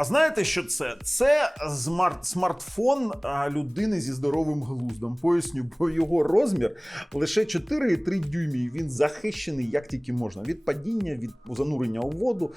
А знаєте, що це? Це смарт, смартфон людини зі здоровим глуздом. Поясню, бо його розмір лише 4,3 дюймі. Він захищений як тільки можна. Від падіння, від занурення у воду,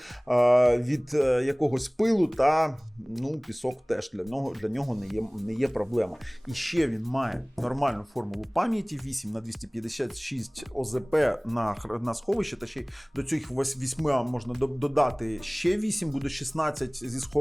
від е, якогось пилу та ну, пісок теж для нього, для нього не є, не є проблема. І ще він має нормальну формулу пам'яті 8 на 256 ОЗП на, на сховище, та ще до цих 8 можна додати ще 8, буде 16 зі сховища.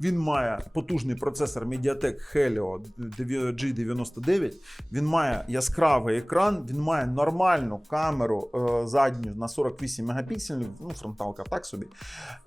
Він має потужний процесор MediaTek Helio G99. Він має яскравий екран, він має нормальну камеру е, задню на 48 мегапікселів, ну фронталка так собі.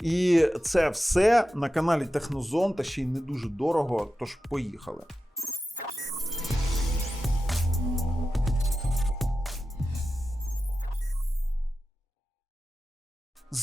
І це все на каналі Технозон, та ще й не дуже дорого. Тож поїхали.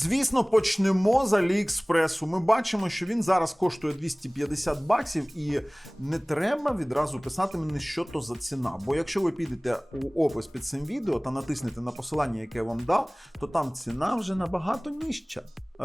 Звісно, почнемо з Аліекспресу. Ми бачимо, що він зараз коштує 250 баксів, і не треба відразу писати мені, що то за ціна. Бо якщо ви підете у опис під цим відео та натиснете на посилання, яке я вам дав, то там ціна вже набагато нижча. Е,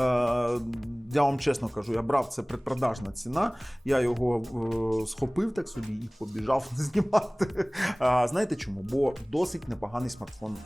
я вам чесно кажу, я брав це предпродажна ціна. Я його е, схопив так собі і побіжав знімати. А, знаєте чому? Бо досить непоганий смартфон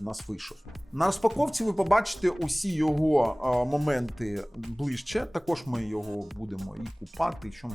в нас вийшов. На розпаковці ви побачите усі його моменти ближче. Також ми його будемо і купати, і що ми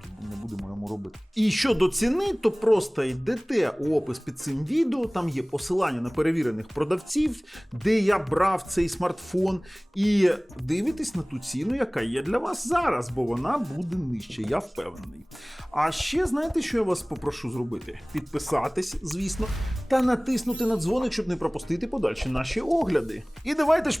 не будемо йому робити. І щодо ціни, то просто йдете у опис під цим відео. Там є посилання на перевірених продавців, де я брав цей смартфон, і дивитесь на ту ціну, яка є для вас зараз, бо вона буде нижче, я впевнений. А ще знаєте, що я вас попрошу зробити? Підписатись, звісно, та натиснути на дзвоник, щоб не пропустити подальші наші огляди. І давайте ж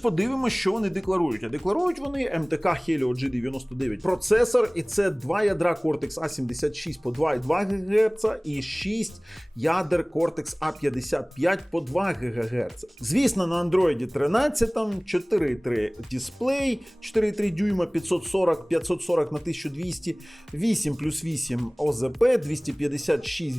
подивимося, що вони декларують. А декларують вони МТК Helio G99 процесор, і це два ядра Cortex A76 по 2,2 ГГц і 6 ядер Cortex A55 по 2 ГГц. Звісно, на Android 13 там 4,3 дисплей, 4,3 дюйма, 540, 540 на 1200, 8 плюс 8 ОЗП, 256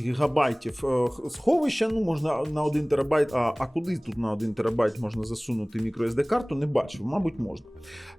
гігабайтів е, сховища. Ну, можна на 1 терабайт. А, а куди тут на 1 терабайт можна засунути microSD карту? Не бачив, мабуть, можна.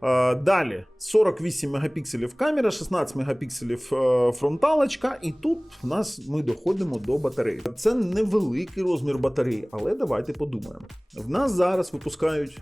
Е, Далі 48 мегапікселів камера, 16 мегапікселів е, фронталочка, і тут в нас ми доходимо до батареї. Це невеликий розмір батареї, але давайте подумаємо. В нас зараз випускають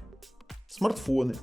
смартфони.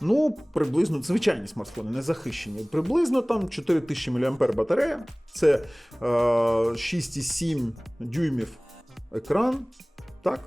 Ну, приблизно звичайні смартфони, не захищені. Приблизно там 4000 мАh батарея. Це е, 6,7 дюймів екран. Так?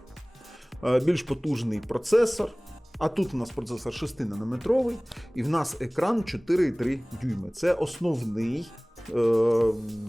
Е, більш потужний процесор. А тут у нас процесор 6 нанометровий, і в нас екран 4,3 дюйми. Це основний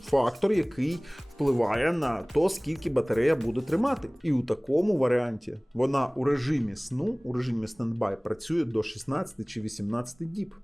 фактор, який впливає на то, скільки батарея буде тримати. І у такому варіанті вона у режимі сну, у режимі стендбай працює до 16 чи 18 діб.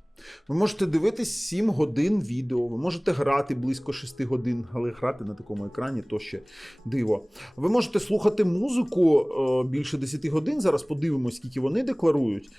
Ви можете дивитись 7 годин відео, ви можете грати близько 6 годин, але грати на такому екрані то ще диво. Ви можете слухати музику е, більше 10 годин. Зараз подивимось, скільки вони декларують.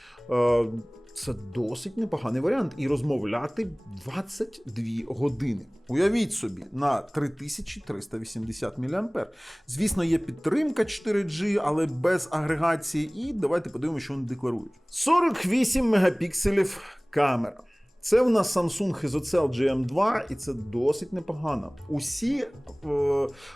Це досить непоганий варіант. І розмовляти 22 години. Уявіть собі, на 3380 мА. Звісно, є підтримка 4G, але без агрегації. І давайте подивимося, що вони декларують. 48 мегапікселів камера. Це в нас Samsung Isocell GM2, і це досить непогано. Усі е,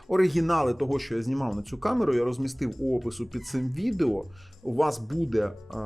оригінали того, що я знімав на цю камеру, я розмістив у опису під цим відео. У вас буде е,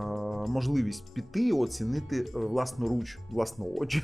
можливість піти і оцінити е, власноруч, власноруч,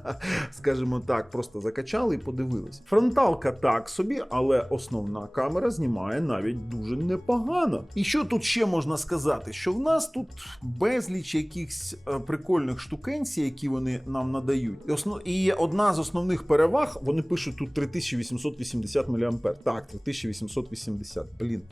скажімо так, просто закачали і подивились. Фронталка так собі, але основна камера знімає навіть дуже непогано. І що тут ще можна сказати? Що в нас тут безліч якихось е, прикольних штукенцій, які вони нам надають. І, основ... і одна з основних переваг, вони пишуть тут 3880 мА. Так, 3880, блін.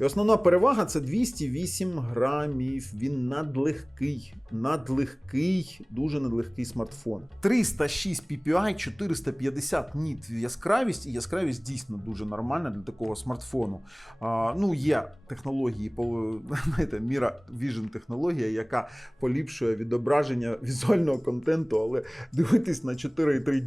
І основна перевага це 208 грамів. Він надлегкий, надлегкий, дуже надлегкий смартфон. 306 PPI, 450 ніт яскравість, і яскравість дійсно дуже нормальна для такого смартфону. А, ну, є технології, знаєте, Mira Vision технологія, яка поліпшує відображення візуального контенту, але дивитись на 4,3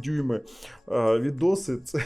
дюйми відоси, це.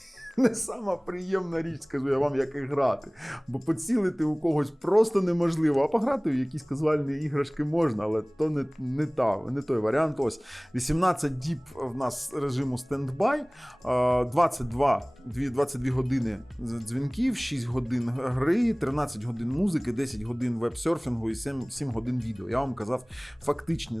Не сама приємна річ, скажу я вам, як і грати. Бо поцілити у когось просто неможливо, а пограти в якісь казуальні іграшки можна, але то не, не, та, не той варіант. Ось 18 діб в нас режиму стендбай, е, 22, 22 години дзвінків, 6 годин гри, 13 годин музики, 10 годин веб-серфінгу і 7, 7 годин відео. Я вам казав фактичні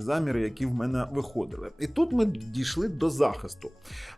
заміри, які в мене виходили. І тут ми дійшли до захисту.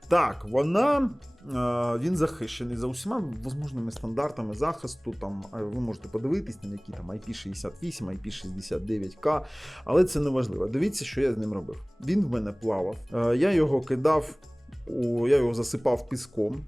Так, вона. Е, Він захищений за усіма можливими стандартами захисту. Там е, ви можете подивитись, там які там IP68, IP69K, але це не важливо. Дивіться, що я з ним робив. Він в мене плавав. Е, Я його кидав, я його засипав піском.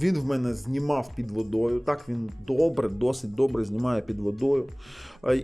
Він в мене знімав під водою. Так він добре, досить добре знімає під водою.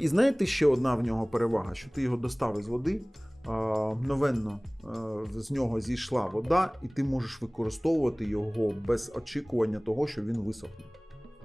І знаєте, ще одна в нього перевага, що ти його достав із води. Е, Мгновенно е, з нього зійшла вода, і ти можеш використовувати його без очікування того, що він висохне.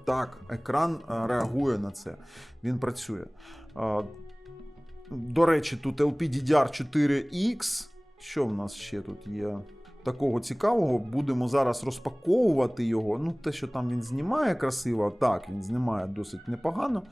Так, екран е, реагує на це, він працює. Е, До речі, тут LPDDR4X. Що в нас ще тут є? Такого цікавого, будемо зараз розпаковувати його. Ну, те, що там він знімає красиво, так, він знімає досить непогано.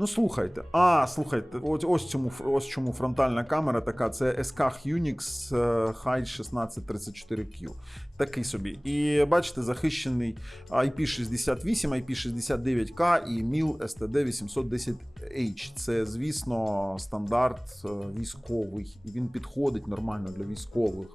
Ну, слухайте. А, слухайте, ось, ось, цьому, ось чому фронтальна камера така. Це SK Unix е, High 1634Q. Такий собі. І бачите, захищений IP68, IP69K і MIL STD810H. Це, звісно, стандарт е, військовий. І він підходить нормально для військових.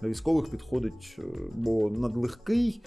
Для військових підходить, е, бо надлегкий,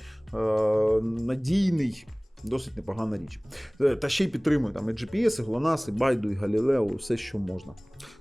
надійний. Досить непогана річ. Е, Та ще й підтримує там і GPS, і GLONASS, і Байду, і Galileo, все, що можна.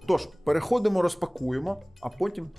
Тож, переходимо, розпакуємо, а потім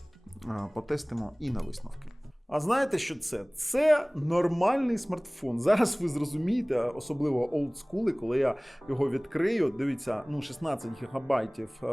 а, потестимо і на висновки. А знаєте, що це? Це нормальний смартфон. Зараз ви зрозумієте, особливо олдскули, коли я його відкрию. Дивіться, ну 16 гігабайтів е,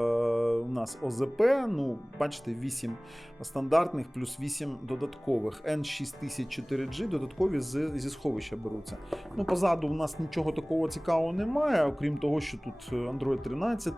у нас ОЗП. Ну, бачите, 8 стандартних плюс 8 додаткових. N6000 4G додаткові з, зі сховища беруться. Ну, позаду у нас нічого такого цікавого немає, окрім того, що тут Android 13,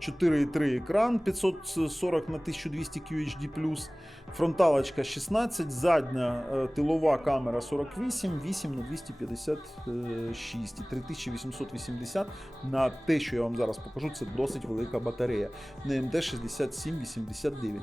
4,3 екран 540 на 1200 QHD+, фронталочка 16, задня е, тилова камера 48, 8 на 256 і 3880 на те, що я вам зараз покажу, це досить велика батарея. На MD 6789.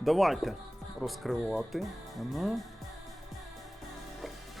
Давайте розкривати. Ну.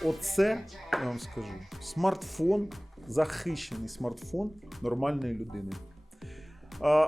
Оце, я вам скажу, смартфон, захищений смартфон нормальної людини.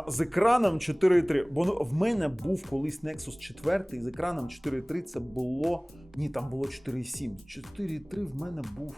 З екраном 4.3. Бо ну, в мене був колись Nexus 4 з екраном 4.3 це було. Ні, там було 4.7. 4.3 в мене був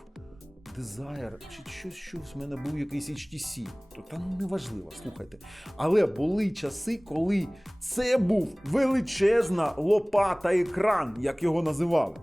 Desire, чи щось, щось в мене був якийсь HTC. То там неважливо, слухайте. Але були часи, коли це був величезна лопата екран, як його називали.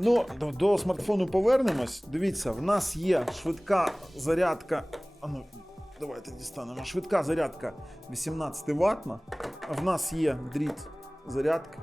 Ну, до, до смартфону повернемось. Дивіться, в нас є швидка зарядка. А ну, давайте дістанемо. Швидка зарядка 18 ватна. В нас є дріт зарядки.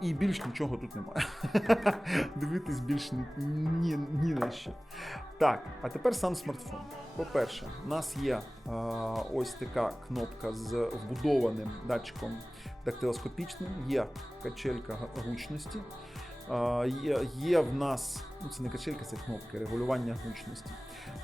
І більш нічого тут немає. Дивитись більш ні, ні, ні на що. Так, а тепер сам смартфон. По-перше, у нас є е, ось така кнопка з вбудованим датчиком дактилоскопічним, є качелька гучності. Е, Є, в нас, ну це не качелька, це кнопка регулювання гучності.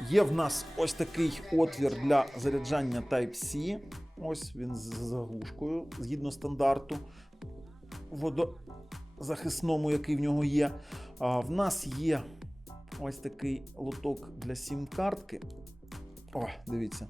Є в нас ось такий отвір для заряджання Type-C. Ось він з заглушкою згідно стандарту водозахисному, який в нього є. В нас є ось такий лоток для сім-картки. О, дивіться.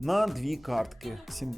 На дві картки. Сім,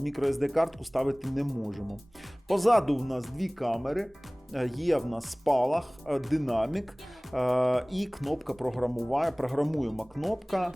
мікро SD картку ставити не можемо. Позаду в нас дві камери. Е, Є в нас спалах, е, динамік е, і кнопка програмування, програмуєма кнопка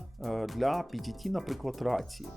для PTT, наприклад, рації.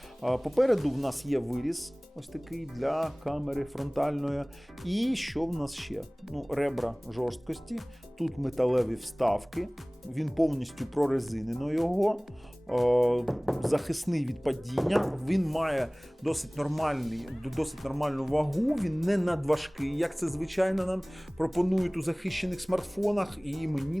Попереду в нас є виріз, ось такий для камери фронтальної. І що в нас ще? Ну, ребра жорсткості. Тут металеві вставки. Він повністю прорезинено його. е, Захисний від падіння. Він має досить нормальний, досить нормальну вагу. Він не надважкий, як це звичайно нам пропонують у захищених смартфонах. І мені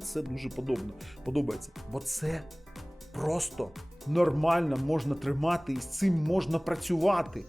це дуже подобно, подобається. Бо це просто нормально можна тримати і з цим можна працювати.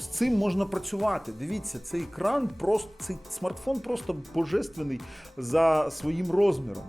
З цим можна працювати. Дивіться, цей екран просто цей смартфон просто божественний за своїм розміром.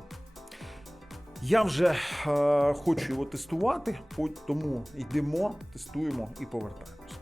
Я вже е, хочу його тестувати, тому йдемо, тестуємо і повертаємося.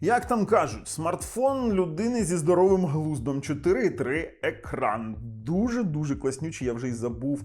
Як там кажуть, смартфон людини зі здоровим глуздом 4,3 екран. Дуже-дуже класнючий. Я вже й забув,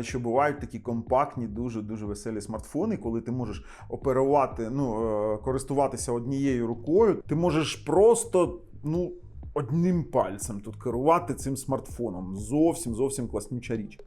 що бувають такі компактні, дуже-дуже веселі смартфони, коли ти можеш оперувати, ну, е, користуватися однією рукою. Ти можеш просто, ну. Одним пальцем тут керувати цим смартфоном. Зовсім зовсім класнюча річ.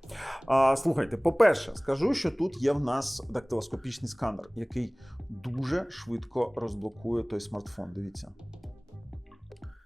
А, слухайте, по-перше, скажу, що тут є в нас дактилоскопічний сканер, який дуже швидко розблокує той смартфон. Дивіться.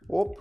Оп.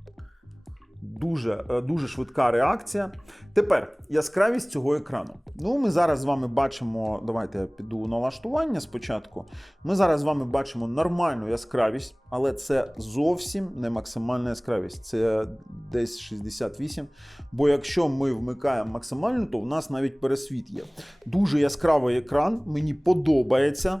Дуже, е, дуже швидка реакція. Тепер яскравість цього екрану. Ну, ми зараз з вами бачимо. Давайте я піду у налаштування спочатку. Ми зараз з вами бачимо нормальну яскравість, але це зовсім не максимальна яскравість. Це десь 68. Бо якщо ми вмикаємо максимальну, то в нас навіть пересвіт є. Дуже яскравий екран, мені подобається.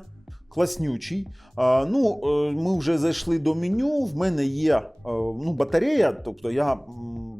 Класнючий. Ну, е, ми вже зайшли до меню. В мене є е, ну, батарея. Тобто, я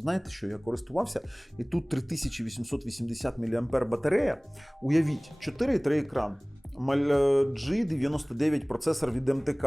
знаєте, що я користувався, і тут 3880 мАh батарея. Уявіть, 4,3 екран. Маль- е, G99 процесор від МТК.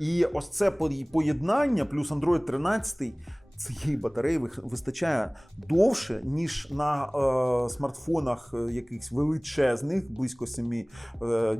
І ось це поєднання плюс Android 13 цієї батареї вистачає довше, ніж на е, смартфонах е, якихось величезних, близько 7 е,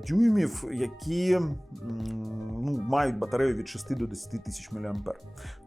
дюймів, які м, ну, мають батарею від 6 до 10 тисяч мА.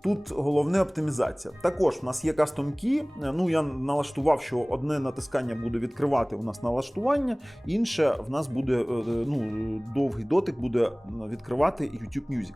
Тут головне оптимізація. Також в нас є кастомки. Ну я налаштував, що одне натискання буде відкривати у нас налаштування, інше в нас буде е, ну, довгий дотик буде відкривати YouTube Music.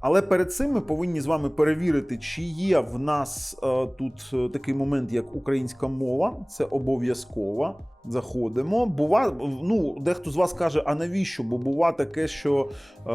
Але перед цим ми повинні з вами перевірити, чи є в нас е, тут е, такий момент, як українська мова. Це обов'язково. Заходимо. Бува, ну, дехто з вас каже, а навіщо? Бо бува таке, що е,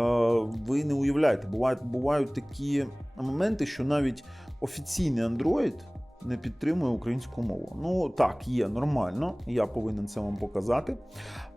ви не уявляєте. Бувають, бувають такі моменти, що навіть офіційний Android не підтримує українську мову. Ну так, є нормально, я повинен це вам показати.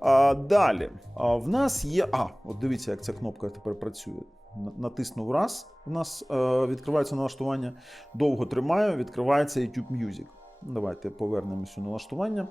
А, далі, а, в нас є. А, от дивіться, як ця кнопка тепер працює. На- Натиснув раз, у нас е, відкривається налаштування. Довго тримаю, відкривається YouTube Music. Давайте повернемося у налаштування.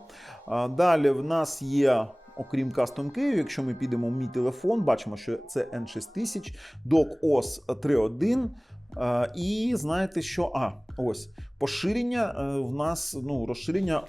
Далі в нас є. Окрім Custom Key, якщо ми підемо в мій телефон, бачимо, що це N6000, Dock OS 3.1. Е, І знаєте що? А, ось поширення е, в нас ну, розширення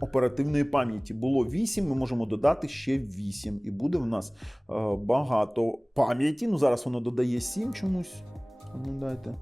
оперативної пам'яті. Було 8, ми можемо додати ще 8. І буде в нас е, багато пам'яті. Ну, зараз воно додає 7 чомусь. Ну, дайте.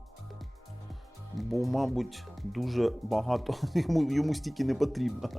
Бо, мабуть, дуже багато йому, йому стільки не потрібно.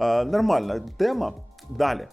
Е, Нормальна тема. Далі.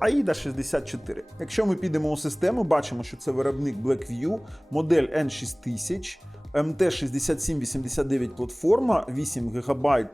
AIDA 64. Якщо ми підемо у систему, бачимо, що це виробник Blackview, модель N6000, MT6789 платформа, 8 ГБ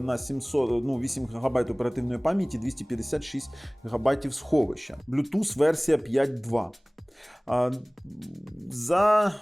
на 700, ну, 8 ГБ оперативної пам'яті, 256 ГБ сховища. Bluetooth версія 5.2. За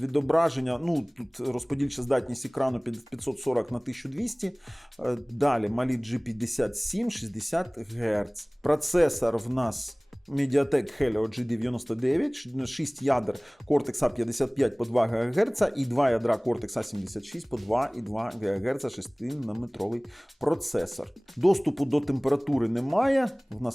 відображення, ну тут розподільча здатність екрану 540 на 1200. Е, Далі малі G57 60 Гц. Процесор в нас Mediatek Helio G99, 6 ядер Cortex A55 по 2 ГГц і 2 ядра Cortex A76 по 2,2 ГГц 6-наметровий процесор. Доступу до температури немає, в нас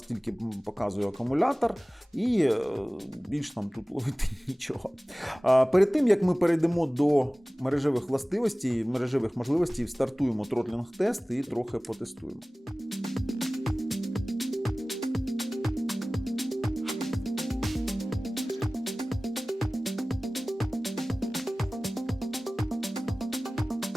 тільки показує акумулятор, і е, більш нам тут ловити нічого. Перед тим як ми перейдемо до мережевих властивостей, мережевих можливостей, стартуємо тротлінг тест і трохи потестуємо.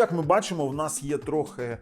Як ми бачимо, в нас є трохи е,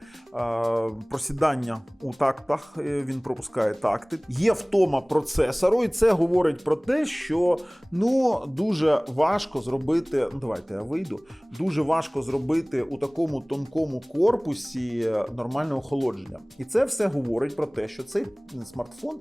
просідання у тактах. е, Він пропускає такти. Є втома процесору, і це говорить про те, що ну дуже важко зробити. Ну, давайте я вийду. Дуже важко зробити у такому тонкому корпусі нормальне охолодження. І це все говорить про те, що цей смартфон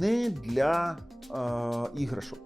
не для е, іграшок.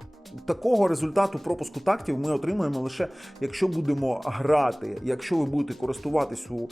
Такого результату пропуску тактів ми отримаємо лише якщо будемо грати. Якщо ви будете користуватись у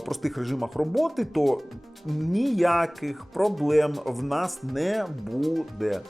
простих режимах роботи, то ніяких проблем в нас не буде.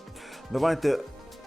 Давайте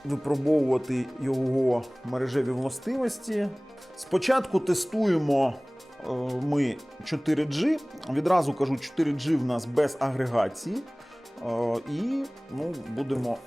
випробовувати його мережеві властивості. Спочатку тестуємо е, ми 4G. Відразу кажу, 4G в нас без агрегації. Е, І ну, будемо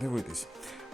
дивитись.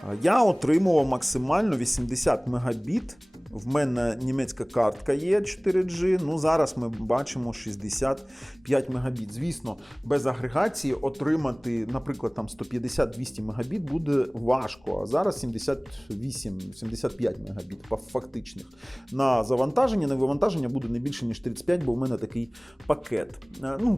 Е, Я отримував максимально 80 мегабіт. В мене німецька картка є 4G. Ну зараз ми бачимо 65 мегабіт. Звісно, без агрегації отримати, наприклад, там 150-200 мегабіт буде важко. А зараз 78-75 мегабіт фа- фактичних. На завантаження, на вивантаження буде не більше ніж 35, бо в мене такий пакет. Е, Ну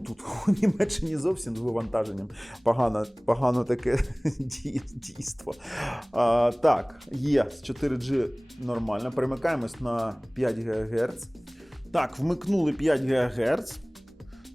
тут у Німеччині зовсім з вивантаженням погано, погано таке дійство. А, так, є з 4G нормально. Перемикаємось на 5 ГГц. Так, вмикнули 5 ГГц.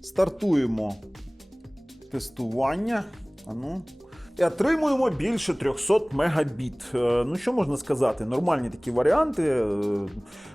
Стартуємо тестування. Ану. І отримуємо більше 300 мегабіт. Е, Ну, що можна сказати? Нормальні такі варіанти.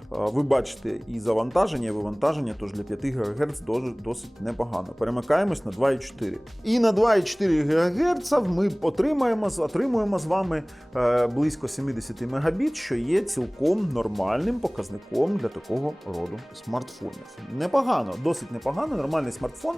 Ви бачите і завантаження, і вивантаження, тож для 5 ГГц досить непогано. Перемикаємось на 2,4. І на 2,4 ГГц ми отримаємо, отримуємо з вами е, близько 70 мегабіт, що є цілком нормальним показником для такого роду смартфонів. Непогано, досить непогано, нормальний смартфон.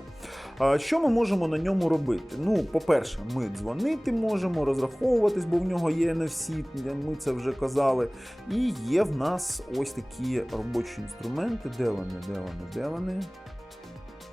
Що ми можемо на ньому робити? Ну, по-перше, ми дзвонити можемо, розраховуватись, бо в нього є NFC, ми це вже казали. І є в нас ось такі робочі інструменти. Де вони? Де вони? Де вони?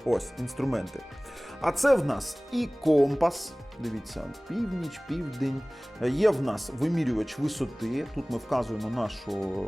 Ось інструменти. А це в нас і компас. Дивіться, північ, південь. Є в нас вимірювач висоти. Тут ми вказуємо нашу,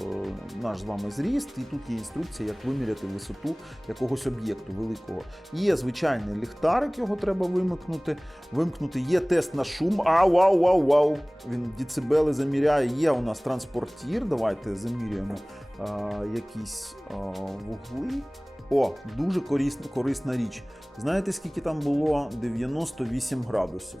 наш з вами зріст, і тут є інструкція, як виміряти висоту якогось об'єкту великого. Є звичайний ліхтарик, його треба вимикнути. Вимкнути. Є тест на шум. Ау, вау, вау, вау. Він децибели заміряє. Є у нас транспортір. Давайте замірюємо а, якісь а, вугли. О, дуже корисна, корисна річ. Знаєте, скільки там було? 98 градусів.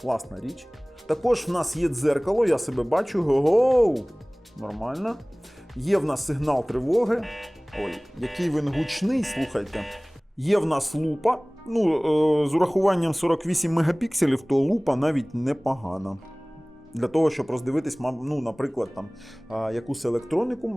Класна річ. Також в нас є дзеркало, я себе бачу. Го-гоу! Нормально. Є в нас сигнал тривоги. Ой, який він гучний, слухайте. Є в нас лупа. Ну, е, з урахуванням 48 мегапікселів, то лупа навіть непогана. Для того, щоб роздивитись, ну, наприклад, там, якусь електронику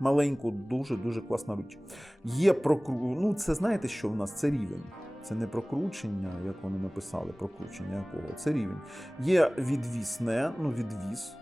маленьку, дуже-дуже класна річ. Є прокру... Ну, це знаєте, що в нас? Це рівень. Це не прокручення, як вони написали, прокручення якого. Це рівень. Є відвісне, ну, відвіс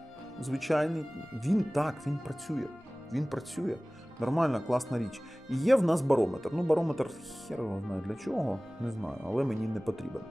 звичайний. Він так, він працює. Він працює. Нормальна, класна річ. І є в нас барометр. Ну, барометр хер його знає для чого, не знаю, але мені не потрібен.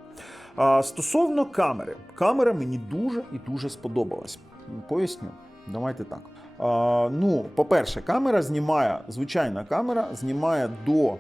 А, стосовно камери, камера мені дуже і дуже сподобалась. Поясню. Давайте так. А, ну, по-перше, камера знімає, звичайна камера знімає до,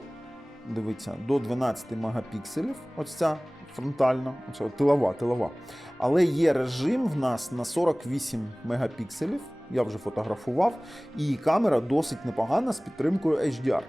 дивіться, до 12 мегапікселів. Ось ця фронтальна, оця тилова, тилова. Але є режим в нас на 48 мегапікселів. Я вже фотографував, і камера досить непогана з підтримкою HDR.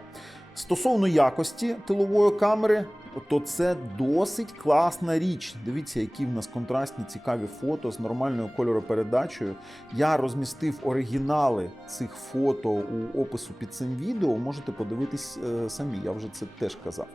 Стосовно якості тилової камери, то це досить класна річ. Дивіться, які в нас контрастні цікаві фото з нормальною кольоропередачею. Я розмістив оригінали цих фото у опису під цим відео. Можете подивитись е, самі, я вже це теж казав.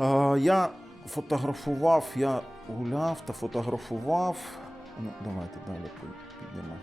Е, я фотографував, я гуляв та фотографував. Ну, давайте далі підемо.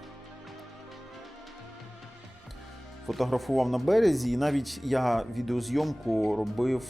Фотографував на березі, і навіть я відеозйомку робив.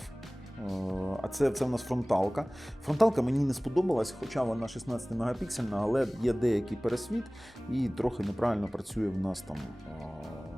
Е, А це, це в нас фронталка. Фронталка мені не сподобалась, хоча вона 16 мегапіксельна, але є деякий пересвіт і трохи неправильно працює в нас там е,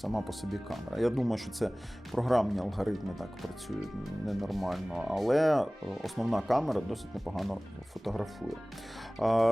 сама по собі камера. Я думаю, що це програмні алгоритми так працюють ненормально, але е, основна камера досить непогано фотографує.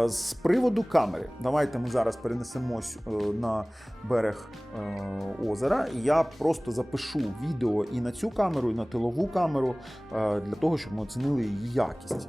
З приводу камери, давайте ми зараз перенесемось е, на берег е, озера, я просто запишу відео і на цю камеру, і на тилову камеру для того, щоб ми оцінили її якість.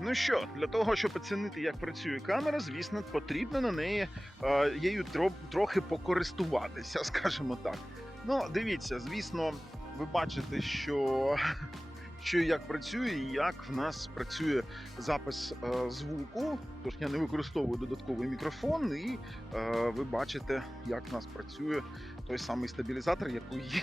Ну що, для того, щоб оцінити, як працює камера, звісно, потрібно на неї е, трохи покористуватися, скажімо так. Ну, дивіться, звісно, ви бачите, що що як працює, і як в нас працює запис е, звуку. Тож я не використовую додатковий мікрофон, і е, ви бачите, як в нас працює той самий стабілізатор, який є,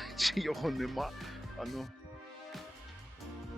чи його нема. А ну,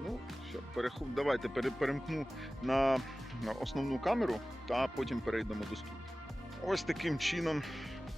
ну що, переху... давайте пере- перемкну на, на основну камеру, та потім перейдемо до студії. Ось таким чином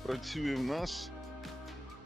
працює в нас.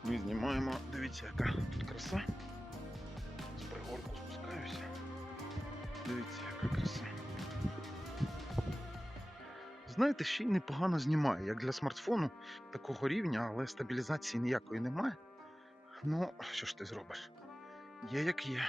Ми знімаємо. Дивіться, яка тут краса. З пригорку спускаюся. Дивіться, яка краса. Знаєте, ще й непогано знімає, як для смартфону такого рівня, але стабілізації ніякої немає. Ну, що ж ти зробиш? Є як є.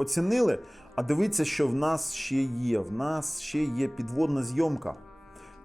Оцінили, а дивіться, що в нас ще є. В нас ще є підводна зйомка.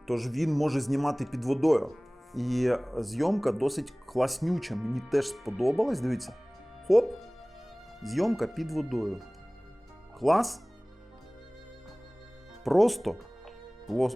Тож він може знімати під водою. І зйомка досить класнюча. Мені теж сподобалась. Дивіться. Хоп! Зйомка під водою. Клас. Просто,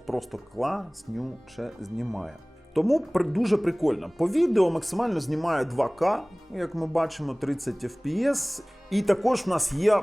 просто класнюче знімає. Тому дуже прикольно. По відео максимально знімає 2К, як ми бачимо, 30 FPS. І також в нас є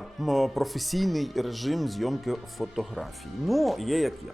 професійний режим зйомки фотографій. Ну, є як є.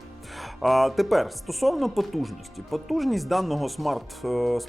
А тепер стосовно потужності. Потужність даного смарт, е,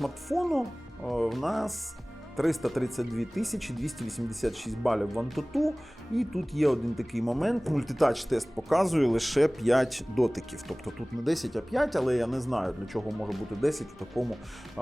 е, в нас 332 тисячі 286 балів в Antutu. І тут є один такий момент. Мультитач тест показує лише 5 дотиків. Тобто тут не 10, а 5, але я не знаю, для чого може бути 10 у такому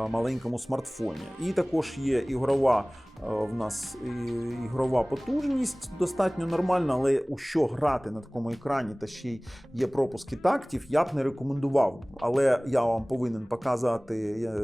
маленькому смартфоні. І також є ігрова в нас ігрова потужність достатньо нормальна, але у що грати на такому екрані та ще й є пропуски тактів, я б не рекомендував. Але я вам повинен показати,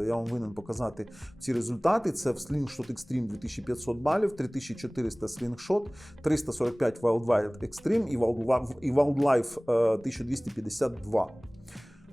я, вам винен показати ці результати. Це в Slingshot Extreme 2500 балів, 3400 Slingshot, 345 Wildlife Extreme і Wildlife, і Wildlife е, 1252.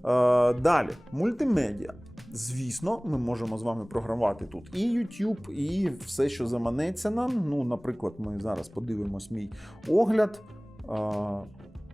Е, Далі, мультимедіа. Звісно, ми можемо з вами програвати тут і YouTube, і все, що заманеться нам. Ну, наприклад, ми зараз подивимось мій огляд. Е,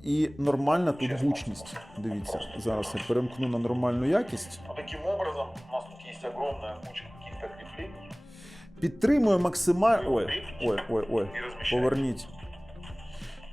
І нормальна тут гучність. Дивіться, зараз я перемкну на нормальну якість. Таким образом у нас тут есть огромная куча Підтримує максимально. Ой, ой, ой, ой, поверніть.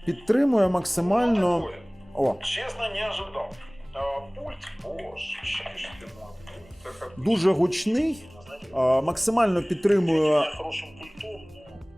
Підтримує максимально. О, Честно, не ожидал. А, пульт, боже, дуже гучний. Максимально підтримує хорошим пультом,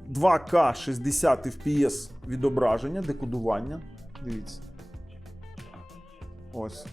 но 2К 60 FPS відображення, декодування. Дивіться. Ось.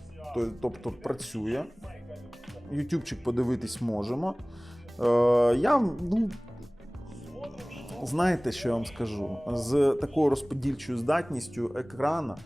Тобто працює. Ютубчик подивитись можемо. Е, я, ну. Знаєте, що я вам скажу? З такою розподільчою здатністю екрана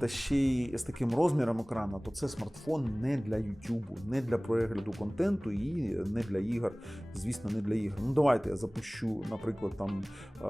та ще й з таким розміром екрана, то це смартфон не для Ютубу, не для перегляду контенту і не для ігор. Звісно, не для ігор. Ну давайте я запущу, наприклад, там, е,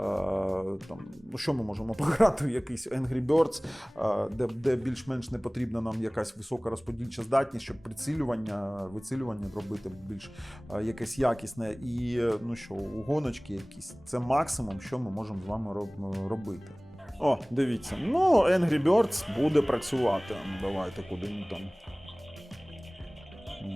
там ну що ми можемо пограти якийсь Angry Birds, е, де, де більш-менш не потрібна нам якась висока розподільча здатність, щоб прицілювання, вицілювання робити більш е, якесь якісне. І ну що, гоночки якісь це максимум, що ми можемо з вами роб- робити. О, дивіться. Ну, Angry Birds буде працювати. Ну, давайте куди ми там.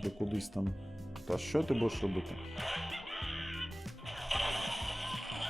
Де кудись там. Та що ти будеш робити?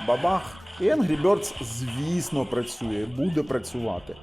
Бабах. Angry Birds, звісно, працює, буде працювати.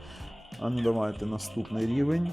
А ну давайте наступний рівень.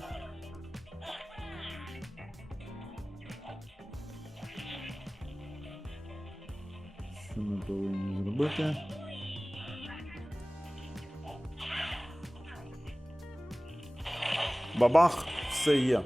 Що ми повинні зробити? Бабах, все є.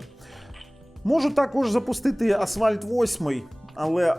Можу також запустити Асфальт 8, але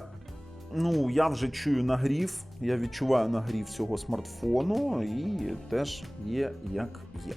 ну, я вже чую нагрів, я відчуваю нагрів цього смартфону, і теж є як є.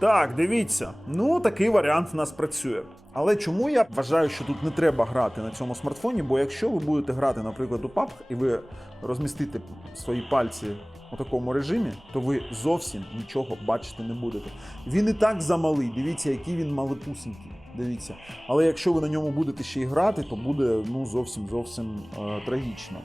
Так, дивіться, ну такий варіант в нас працює. Але чому я вважаю, що тут не треба грати на цьому смартфоні? Бо якщо ви будете грати, наприклад, у PUBG, і ви розмістите свої пальці у такому режимі, то ви зовсім нічого бачити не будете. Він і так замалий. Дивіться, який він малепусенький. Дивіться. Але якщо ви на ньому будете ще й грати, то буде ну зовсім зовсім е, трагічно.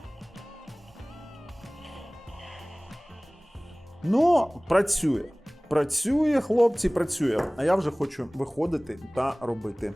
Ну, працює. Працює, хлопці, працює. А я вже хочу виходити та робити е,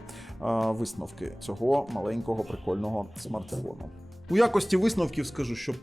висновки цього маленького прикольного смартфону. У якості висновків скажу, що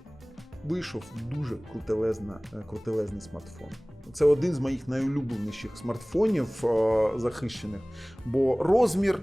вийшов дуже крутелезна, е, крутелезний смартфон. Це один з моїх найулюбленіших смартфонів е, захищених, бо розмір,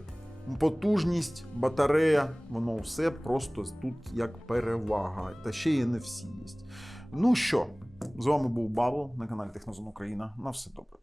потужність, батарея, воно все просто тут як перевага. Та ще є не всі є. Ну що, з вами був Бабло на каналі Технозон Україна. На все добре.